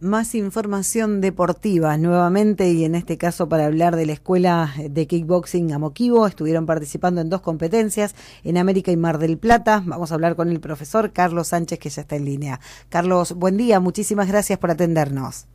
más información deportiva nuevamente y en este caso para hablar de la escuela de kickboxing Amoquivo. Estuvieron participando en dos competencias en América y Mar del Plata. Vamos a hablar con el profesor Carlos Sánchez que ya está en línea. Carlos, buen día, muchísimas gracias por atendernos.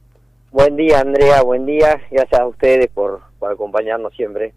Buen día Andrea, buen día, gracias a ustedes por, por acompañarnos siempre.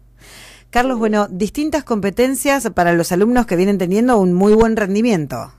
Carlos, bueno, distintas competencias para los alumnos que vienen teniendo un muy buen rendimiento.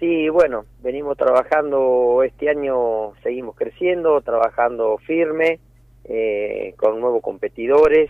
Sí, bueno, venimos trabajando este año, seguimos creciendo, trabajando firme, eh, con nuevos competidores,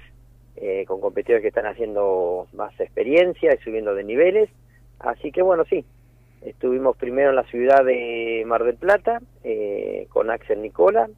eh, con competidores que están haciendo más experiencia y subiendo de niveles. Así que bueno, sí, estuvimos primero en la ciudad de Mar del Plata eh, con Axel Nicola,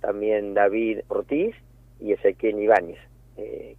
también David Ortiz y Ezequiel Ibáñez.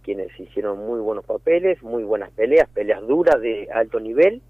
quienes hicieron muy buenos papeles, muy buenas peleas, peleas duras de alto nivel,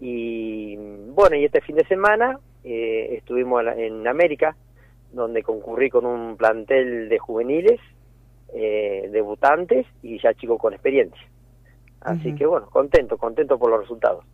y bueno, y este fin de semana eh, estuvimos en América, donde concurrí con un plantel de juveniles, eh, debutantes y ya chicos con experiencia. Así que bueno, contento, contento por los resultados.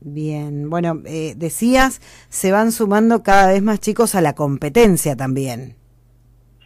Bien, bueno, eh, decías, se van sumando cada vez más chicos a la competencia también.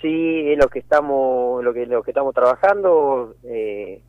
Sí, es lo que estamos, lo que, lo que estamos trabajando, se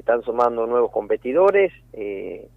están sumando nuevos competidores, eh,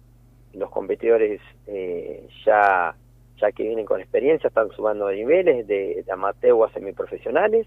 los competidores eh, ya ya que vienen con experiencia están sumando niveles de, de amateur a semiprofesionales.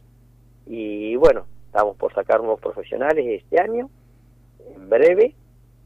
Y bueno estamos por sacar nuevos profesionales este año en breve.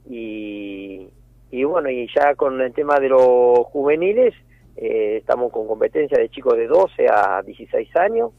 Y, y bueno y ya con el tema de los juveniles eh, estamos con competencia de chicos de 12 a 16 años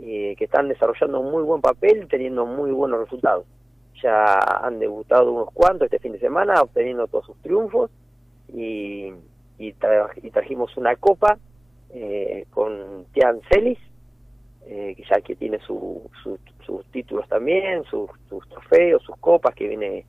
eh, que están desarrollando un muy buen papel teniendo muy buenos resultados ya han debutado unos cuantos este fin de semana, obteniendo todos sus triunfos, y, y, trajimos una copa eh, con Tian Celis, eh, ya que tiene sus títulos también, sus, trofeos, sus copas que viene,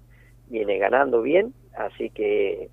viene ganando bien, así que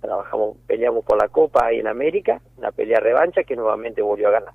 trabajamos, peleamos por la copa ahí en América, una pelea revancha que nuevamente volvió a ganar.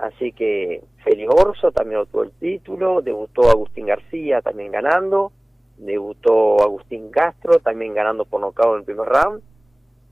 Así que Félix Orso también obtuvo el título, debutó Agustín García también ganando, debutó Agustín Castro también ganando por nocaut en el primer round.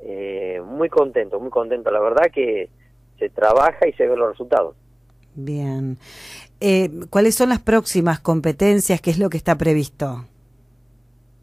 Eh, muy contento, muy contento, la verdad que se trabaja y se ven los resultados. Bien. Eh, ¿Cuáles son las próximas competencias? ¿Qué es lo que está previsto?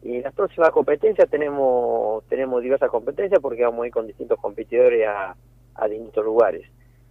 Y las próximas competencias tenemos tenemos diversas competencias porque vamos a ir con distintos competidores a, a distintos lugares.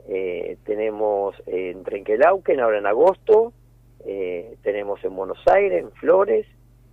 Eh, tenemos en Trenquelauquen ahora en agosto, eh, tenemos en Buenos Aires, en Flores,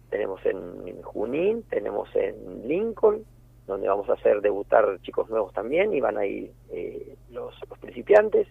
tenemos en, Junín, tenemos en Lincoln, donde vamos a hacer debutar chicos nuevos también y van a ir eh, los, principiantes.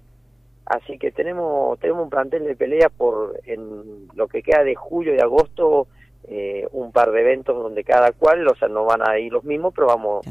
Así que tenemos tenemos un plantel de pelea por en lo que queda de julio y agosto un par de eventos donde cada cual, o sea, no van a ir los mismos, pero vamos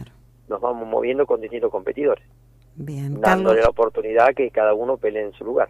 nos vamos moviendo con distintos competidores. Bien, dándole la oportunidad que cada uno pelee en su lugar.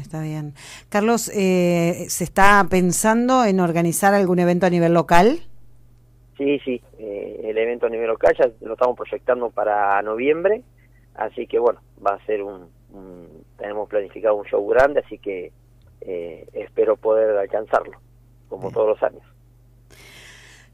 Está bien. Carlos, eh, ¿se está pensando en organizar algún evento a nivel local? Sí, sí, eh, el evento a nivel local ya lo estamos proyectando para noviembre, así que bueno, va a ser un, tenemos planificado un show grande, así que eh, espero poder alcanzarlo, como todos los años.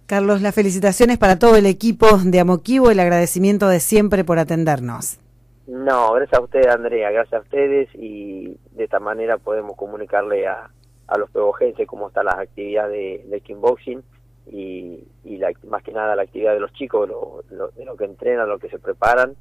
Carlos, las felicitaciones para todo el equipo de Amoquivo, el agradecimiento de siempre por atendernos. No, gracias a ustedes, Andrea, gracias a ustedes y de esta manera podemos comunicarle a, a los pegojenses cómo están las actividades de, de kickboxing y, y la, más que nada la actividad de los chicos, lo, de lo que entrenan, lo que se preparan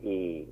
y,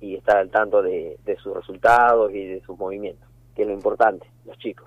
y estar al tanto de, de sus resultados y de sus movimientos, que es lo importante, los chicos.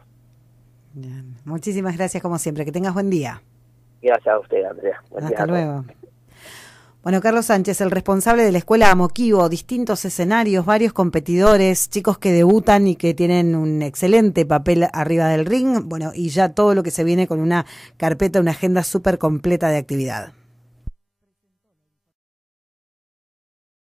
Muchísimas gracias como siempre, que tengas buen día. Gracias a usted, Andrea. Hasta luego. Bueno, Carlos Sánchez, el responsable de la escuela Amoquivo, distintos escenarios, varios competidores, chicos que debutan y que tienen un excelente papel arriba del ring, bueno, y ya todo lo que se viene con una carpeta, una agenda súper completa de actividad.